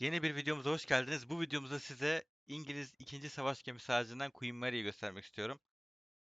Yeni bir videomuza hoş geldiniz. Bu videomuzda size İngiliz 2. Savaş Gemisi haricinde Queen Mary'i göstermek istiyorum.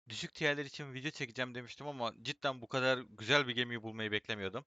Düşük tierler için video çekeceğim demiştim ama cidden bu kadar güzel bir gemiyi bulmayı beklemiyordum.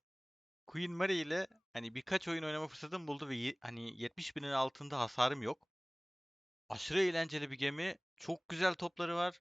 Queen Mary ile hani birkaç oyun oynama fırsatım buldu ve hani 70 binin altında hasarım yok. Aşırı eğlenceli bir gemi. Çok güzel topları var.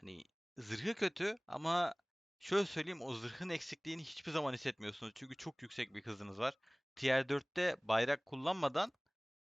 Hani zırhı kötü ama şöyle söyleyeyim o zırhın eksikliğini hiçbir zaman hissetmiyorsunuz. Çünkü çok yüksek bir hızınız var. Tier 4'te bayrak kullanmadan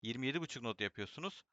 27.5 not yapıyorsunuz.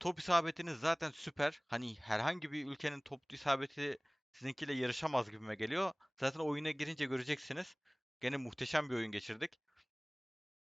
Top isabetiniz zaten süper. Hani herhangi bir ülkenin top isabeti sizinkiyle yarışamaz gibime geliyor. Zaten oyuna girince göreceksiniz. Gene muhteşem bir oyun geçirdik.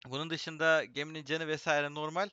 Bunun dışında geminin canı vesaire normal.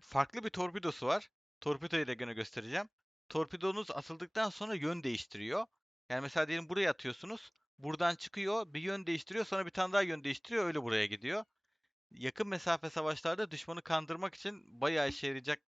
Farklı bir torpidosu var. Torpidoyu da gene göstereceğim. Torpidonuz atıldıktan sonra yön değiştiriyor. Yani mesela diyelim buraya atıyorsunuz. Buradan çıkıyor, bir yön değiştiriyor, sonra bir tane daha yön değiştiriyor, öyle buraya gidiyor. Yakın mesafe savaşlarda düşmanı kandırmak için bayağı işe yarayacak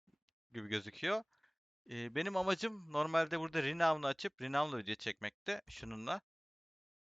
gibi gözüküyor. Ee, benim amacım normalde burada Renown'u açıp Renown'la video çekmekte şununla.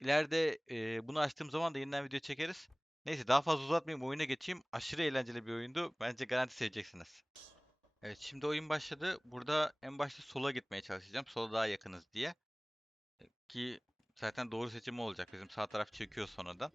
İleride e, bunu açtığım zaman da yeniden video çekeriz. Neyse daha fazla uzatmayayım oyuna geçeyim. Aşırı eğlenceli bir oyundu. Bence garanti seveceksiniz. Evet şimdi oyun başladı. Burada en başta sola gitmeye çalışacağım. Sola daha yakınız diye. Ki zaten doğru seçim olacak. Bizim sağ taraf çekiyor sonradan.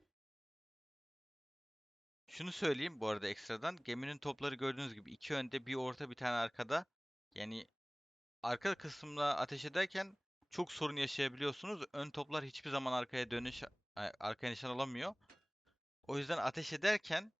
Şunu söyleyeyim bu arada ekstradan. Geminin topları gördüğünüz gibi iki önde, bir orta, bir tane arkada. Yani arka kısımda ateş ederken çok sorun yaşayabiliyorsunuz. Ön toplar hiçbir zaman arkaya dönüş, ay, arkaya nişan alamıyor. O yüzden ateş ederken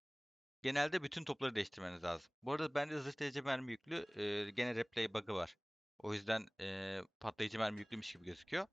genelde bütün topları değiştirmeniz lazım. Bu arada bende zırh delici mermi yüklü. e, gene replay bug'ı var. O yüzden e, patlayıcı mermi yüklüymüş gibi gözüküyor.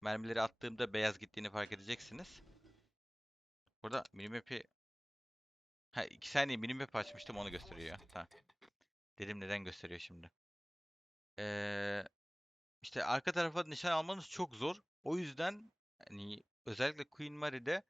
Mermileri attığımda beyaz gittiğini fark edeceksiniz. Burada minimap'i Ha 2 saniye minimap açmıştım onu gösteriyor. Tamam. Dedim neden gösteriyor şimdi. Ee, işte arka tarafa nişan almanız çok zor. O yüzden hani özellikle Queen Mary'de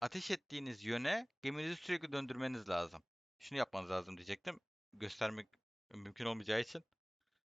ateş ettiğiniz yöne geminizi sürekli döndürmeniz lazım. Şunu yapmanız lazım diyecektim. Göstermek mümkün olmayacağı için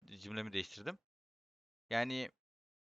cümlemi değiştirdim. Yani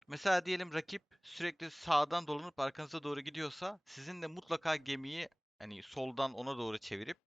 mesela diyelim rakip sürekli sağdan dolanıp arkanıza doğru gidiyorsa sizin de mutlaka gemiyi hani soldan ona doğru çevirip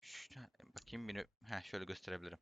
Şu- bakayım beni Heh, şöyle gösterebilirim.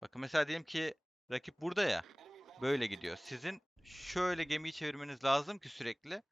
Bakın mesela diyelim ki rakip burada ya. Böyle gidiyor. Sizin şöyle gemiyi çevirmeniz lazım ki sürekli.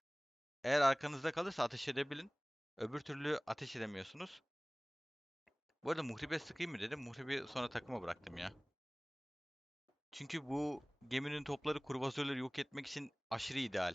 Eğer arkanızda kalırsa ateş edebilin. Öbür türlü ateş edemiyorsunuz. Bu arada muhribe sıkayım mı dedim. Muhribi sonra takıma bıraktım ya. Çünkü bu geminin topları kurvazörleri yok etmek için aşırı ideal.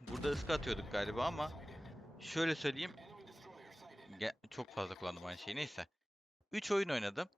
Burada ıska atıyorduk galiba ama şöyle söyleyeyim. Çok fazla kullandım aynı şeyi. Neyse. 3 oyun oynadım.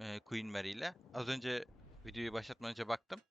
e, Queen Mary ile. Az önce videoyu başlatmadan önce baktım.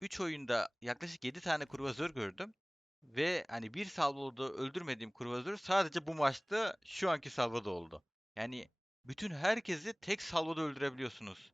3 oyunda yaklaşık 7 tane kurvazör gördüm. Ve hani bir salvoda öldürmediğim kurvazör sadece bu maçta şu anki salvoda oldu. Yani bütün herkesi tek salvoda öldürebiliyorsunuz.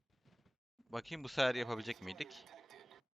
Bakayım bu sefer yapabilecek miydik?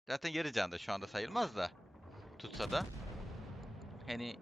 Zaten yarı can da şu anda sayılmaz da. Tutsa da. Hani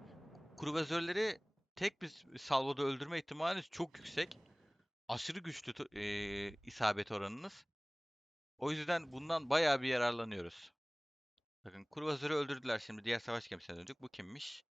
kurvazörleri tek bir salvoda öldürme ihtimaliniz çok yüksek. Aşırı güçlü eee, isabet oranınız. O yüzden bundan bayağı bir yararlanıyoruz. Bakın Kurvazör'ü öldürdüler şimdi. Diğer savaş gemisine döndük. Bu kimmiş?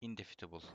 Indefeatable.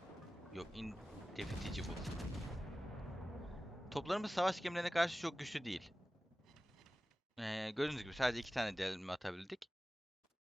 Yok, indefeatable. Toplarımız savaş gemilerine karşı çok güçlü değil. Gördüğünüz gibi sadece iki tane delme atabildik.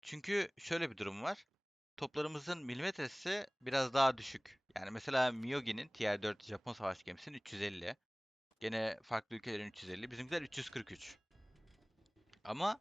Çünkü şöyle bir durum var. Toplarımızın milimetresi biraz daha düşük. Yani mesela Miyogi'nin Tier 4 Japon savaş gemisinin 350. Gene farklı ülkelerin 350. Bizimkiler 343. Ama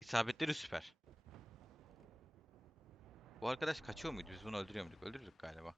isabetleri süper. Bu arkadaş kaçıyor muydu? Biz bunu öldürüyor muyduk? Öldürdük galiba.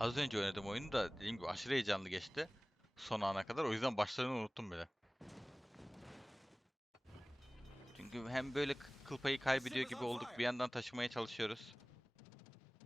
Az önce oynadım oyunu da dediğim gibi aşırı heyecanlı geçti. Son ana kadar. O yüzden başlarını unuttum bile. Çünkü hem böyle kıl payı kaybediyor gibi olduk. Bir yandan taşımaya çalışıyoruz.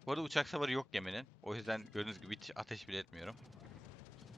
Bu arada uçak savarı yok geminin. O yüzden gördüğünüz gibi hiç ateş bile etmiyorum.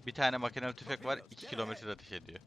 Bir tane makinalı tüfek var. 2 kilometrede ateş ediyor.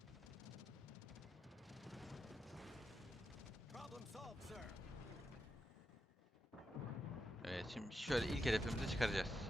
Evet şimdi şöyle ilk hedefimizi çıkaracağız.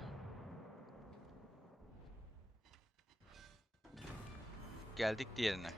Geldik diğerine.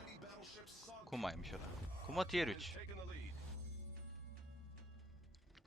Kuma'ymış o da. Kuma tier 3.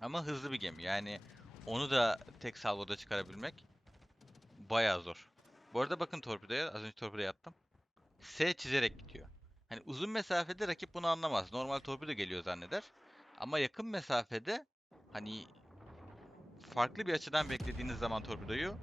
Ama hızlı bir gemi yani Onu da tek salvoda çıkarabilmek bayağı zor. Bu arada bakın torpidoya. Az önce torpidoya attım. S çizerek gidiyor. Hani uzun mesafede rakip bunu anlamaz. Normal torpido geliyor zanneder. Ama yakın mesafede hani farklı bir açıdan beklediğiniz zaman torpidoyu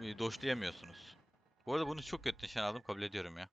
e, doşlayamıyorsunuz. Bu arada bunu çok kötü nişan aldım kabul ediyorum ya.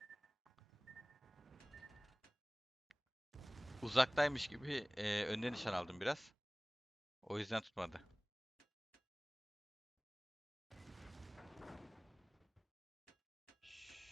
Uzaktaymış gibi e, önde nişan aldım biraz. O yüzden tutmadı.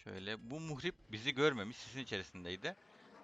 Şöyle bu muhrip bizi görmemiş sisin içerisindeydi.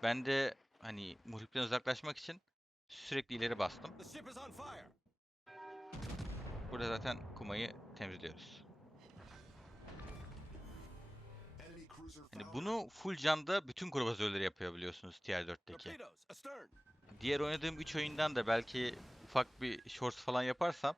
Ben de hani muhripten uzaklaşmak için sürekli ileri bastım. Burada zaten kumayı temizliyoruz. Hani bunu full canda bütün kruvazörleri yapabiliyorsunuz Tier 4'teki. Torpedoes astern. Diğer oynadığım 3 oyundan da belki ufak bir shorts falan yaparsam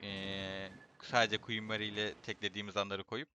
eee, sadece Queen Mary ile teklediğimiz anları koyup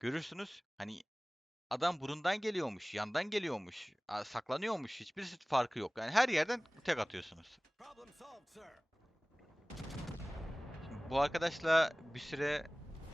görürsünüz. Hani adam burundan geliyormuş, yandan geliyormuş, saklanıyormuş. Hiçbir farkı yok. Yani her yerden tek atıyorsunuz. Şimdi bu arkadaşla bir süre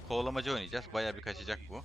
kovalamaca oynayacağız. Bayağı bir kaçacak bu.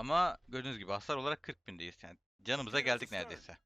Ama gördüğünüz gibi hasar olarak 40 bindeyiz yani. Canımıza geldik neredeyse.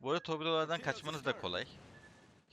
Bu arada torpidolardan kaçmanız da kolay.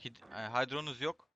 Hid- Hydronuz yok.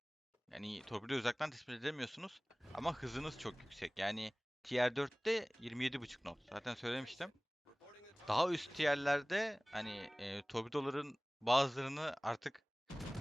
Yani torpidoyu uzaktan tespit edemiyorsunuz. Ama hızınız çok yüksek. Yani Tier 4'te 27.5 knot. Zaten söylemiştim. Daha üst tierlerde hani e, torpidoların bazılarını artık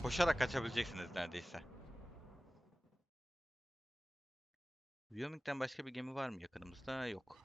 koşarak kaçabileceksiniz neredeyse. Wyoming'den başka bir gemi var mı yakınımızda? Yok.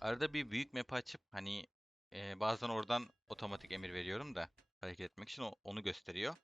Arada bir büyük map açıp hani e, bazen oradan otomatik emir veriyorum da hareket etmek için onu gösteriyor.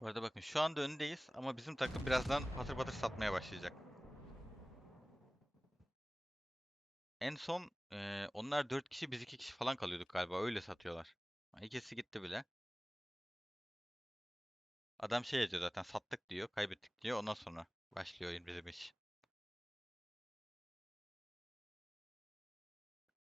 Bu arada bakın şu anda öndeyiz ama bizim takım birazdan patır patır satmaya başlayacak. En son e, onlar 4 kişi biz 2 kişi falan kalıyorduk galiba öyle satıyorlar. İkisi gitti bile. Adam şey yazıyor zaten sattık diyor, kaybettik diyor. Ondan sonra başlıyor oyun bizim iş.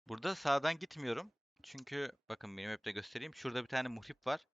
Burada sağdan gitmiyorum. Çünkü bakın benim de göstereyim. Şurada bir tane muhrip var.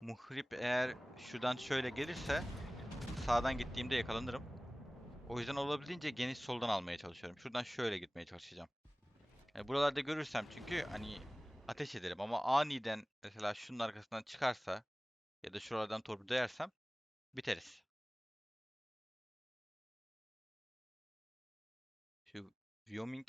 Muhrip eğer şuradan şöyle gelirse sağdan gittiğimde yakalanırım. O yüzden olabildiğince geniş soldan almaya çalışıyorum. Şuradan şöyle gitmeye çalışacağım. Yani buralarda görürsem çünkü hani ateş ederim ama aniden mesela şunun arkasından çıkarsa ya da şuralardan torpido yersem biteriz. Şu Wyoming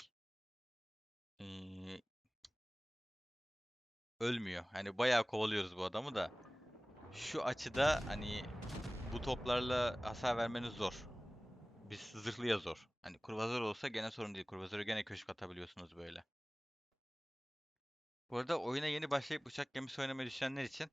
eee, ölmüyor. Hani bayağı kovalıyoruz bu adamı da. Şu açıda hani bu toplarla hasar vermeniz zor. Biz zırhlıya zor. Hani kurvazör olsa gene sorun değil. Kurvazöre gene köşk atabiliyorsunuz böyle. Bu arada oyuna yeni başlayıp uçak gemisi oynamayı düşünenler için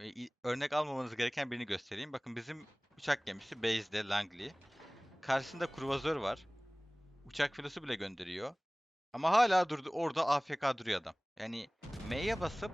i- örnek almamanız gereken birini göstereyim. Bakın bizim uçak gemisi base'de Langley. Karşısında kurvazör var. Uçak filosu bile gönderiyor. Ama hala durdu orada AFK duruyor adam. Yani M'ye basıp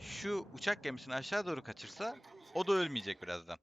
şu uçak gemisini aşağı doğru kaçırsa o da ölmeyecek birazdan.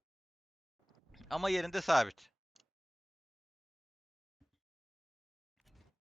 Ama yerinde sabit.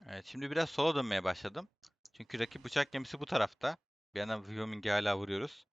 Evet şimdi biraz sola dönmeye başladım. Çünkü rakip uçak gemisi bu tarafta. Bir yandan Wyoming'e hala vuruyoruz.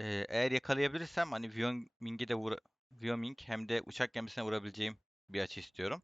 Ee, eğer yakalayabilirsem hani Wyoming'e de vur Wyoming hem de uçak gemisine vurabileceğim bir açı istiyorum.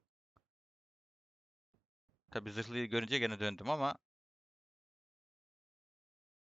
Tabi zırhlıyı görünce gene döndüm ama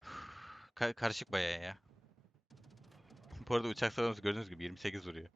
Ka- karışık bayağı ya. Bu arada uçak sıralaması gördüğünüz gibi 28 vuruyor.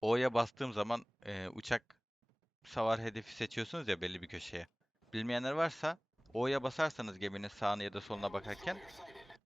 O'ya bastığım zaman e, uçak savar hedefi seçiyorsunuz ya belli bir köşeye. Bilmeyenler varsa O'ya basarsanız geminin sağına ya da soluna bakarken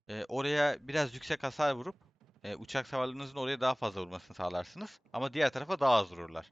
e, oraya biraz yüksek hasar vurup e, uçak savarlarınızın oraya daha fazla vurmasını sağlarsınız. Ama diğer tarafa daha az vururlar.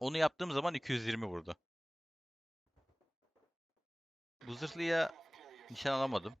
Onu yaptığım zaman 220 vurdu. Bu zırhlıya nişan alamadım.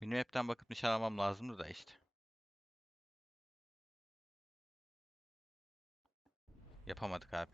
Minimap'ten bakıp nişan almam lazımdı da işte. Yapamadık abi.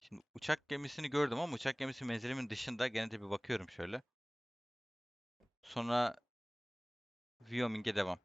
Şimdi uçak gemisini gördüm ama uçak gemisi menzilimin dışında gene de bir bakıyorum şöyle. Sonra Wyoming'e devam.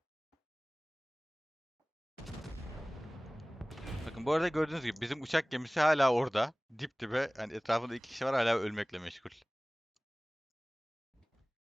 Bakın bu arada gördüğünüz gibi bizim uçak gemisi hala orada. Dip dibe. Hani etrafında iki kişi var hala ölmekle meşgul.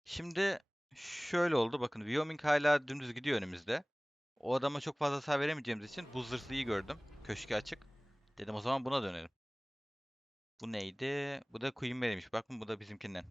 Şimdi şöyle oldu. Bakın Wyoming hala dümdüz gidiyor önümüzde. O adama çok fazla hasar veremeyeceğimiz için bu zırhlıyı gördüm. Köşkü açık. Dedim o zaman buna dönelim. Bu neydi? Bu da Queen Mary'miş. Bakın bu da bizimkinden.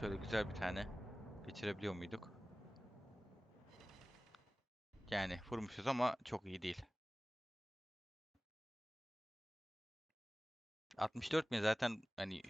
Şöyle güzel bir tane geçirebiliyor muyduk? Yani vurmuşuz ama çok iyi değil. 64 mi zaten hani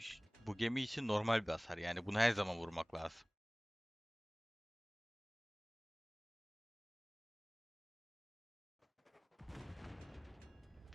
bu gemi için normal bir hasar. Yani bunu her zaman vurmak lazım.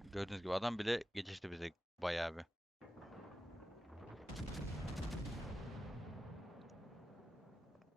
Gördüğünüz gibi adam bile geçişti bize bayağı bir.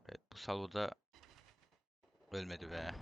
Evet bu salvo da ölmedi be.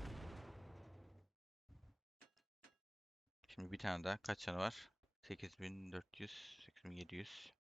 Şimdi bir tane daha kaç canı var? 8400, 8700.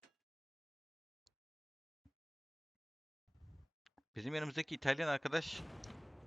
Bizim yanımızdaki İtalyan arkadaş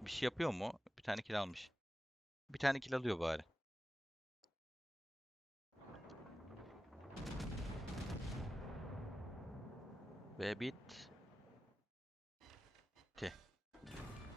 bir şey yapıyor mu? Bir tane kill almış. Bir tane kill alıyor bari. Ve bit. Ti.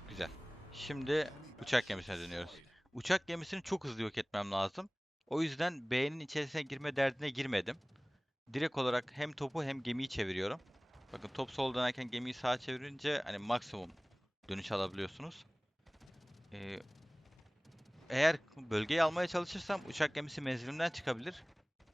Güzel. Şimdi uçak gemisine dönüyoruz. Uçak gemisini çok hızlı yok etmem lazım. O yüzden B'nin içerisine girme derdine girmedim. Direkt olarak hem topu hem gemiyi çeviriyorum. Bakın top sol dönerken gemiyi sağa çevirince hani maksimum dönüş alabiliyorsunuz. Ee, eğer bölgeyi almaya çalışırsam uçak gemisi menzilimden çıkabilir.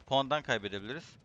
Puandan kaybedebiliriz.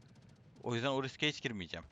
O yüzden o riske hiç girmeyeceğim.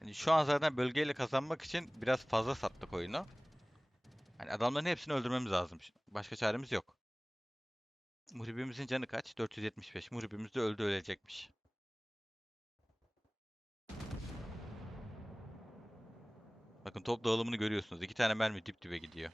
Yani şu an zaten bölgeyle kazanmak için biraz fazla sattık oyunu. Hani adamların hepsini öldürmemiz lazım. Başka çaremiz yok. Muhribimizin canı kaç? 475. Muhribimiz de öldü ölecekmiş. Bakın top dağılımını görüyorsunuz. İki tane mermi dip dibe gidiyor.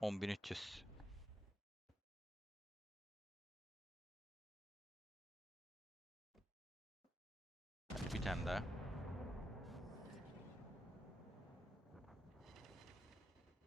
10.300. Hadi bir tane daha.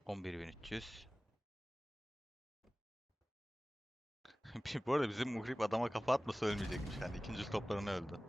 11.300. Bu arada bizim muhrip adama kafa atmasa ölmeyecekmiş. Yani ikinci toplarına öldü.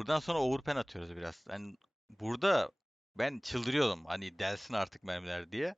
Buradan sonra overpen atıyoruz biraz. Yani burada ben çıldırıyordum. Hani delsin artık mermiler diye.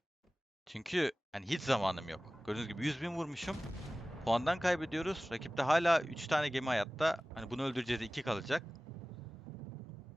Çünkü hani hiç zamanım yok. Gördüğünüz gibi 100 bin vurmuşum. Puandan kaybediyoruz. Rakipte hala 3 tane gemi hayatta. Hani bunu öldüreceğiz 2 kalacak.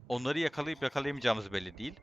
Onları yakalayıp yakalayamayacağımız belli değil.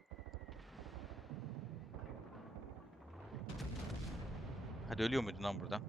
Hadi ölüyor muydun lan buradan?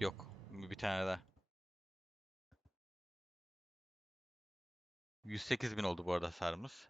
Yok. Bir tane daha. 108 bin oldu bu arada hasarımız.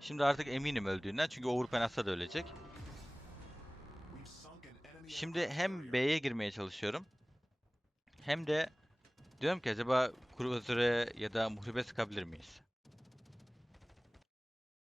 Şimdi artık eminim öldüğünden çünkü Overpenas'ta da ölecek. Şimdi hem B'ye girmeye çalışıyorum. Hem de diyorum ki acaba Cruiser'e ya da Muhribe sıkabilir miyiz?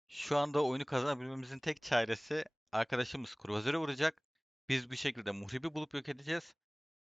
Şu anda oyunu kazanabilmemizin tek çaresi arkadaşımız Cruiser'e vuracak. Biz bu şekilde Muhrib'i bulup yok edeceğiz.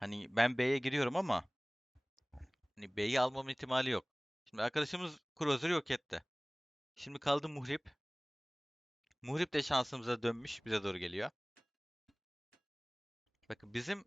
Hani ben B'ye giriyorum ama hani B'yi almam ihtimali yok. Şimdi arkadaşımız Cruiser'ı yok etti. Şimdi kaldı Muhrip. Muhrip de şansımıza dönmüş. Bize doğru geliyor. Bakın bizim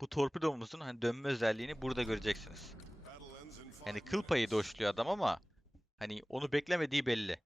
bu torpidomuzun hani dönme özelliğini burada göreceksiniz. Yani kıl payı doşluyor adam ama hani onu beklemediği belli.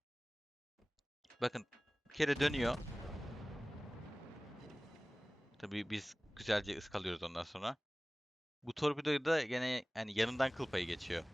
Bakın bir kere dönüyor. Tabii biz güzelce ıskalıyoruz ondan sonra. Bu torpidoyu da gene yani yanından kıl payı geçiyor.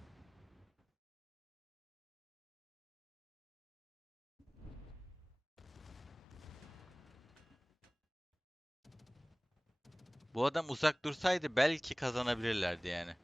Bu adam uzak dursaydı belki kazanabilirlerdi yani.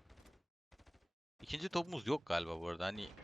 İkinci topumuz yok galiba bu arada. Hani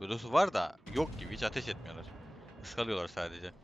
Godosu var da yok gibi hiç ateş etmiyorlar. Iskalıyorlar sadece.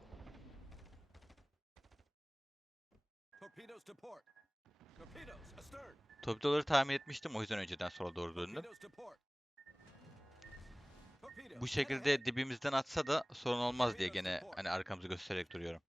Torpedoes to port. Torpedoes astern. Torpidoları tahmin etmiştim o yüzden önceden sola doğru döndüm. Bu şekilde dibimizden atsa da sorun olmaz diye gene hani arkamızı göstererek duruyorum.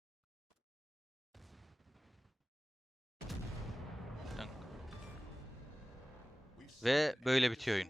Ve böyle bitiyor oyun.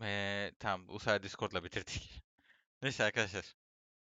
Eee tamam bu sefer Discord'la bitirdik. Neyse arkadaşlar.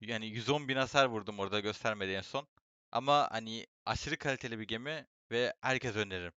Yani 110 bin hasar vurdum orada göstermedi en son. Ama hani aşırı kaliteli bir gemi ve herkes öneririm.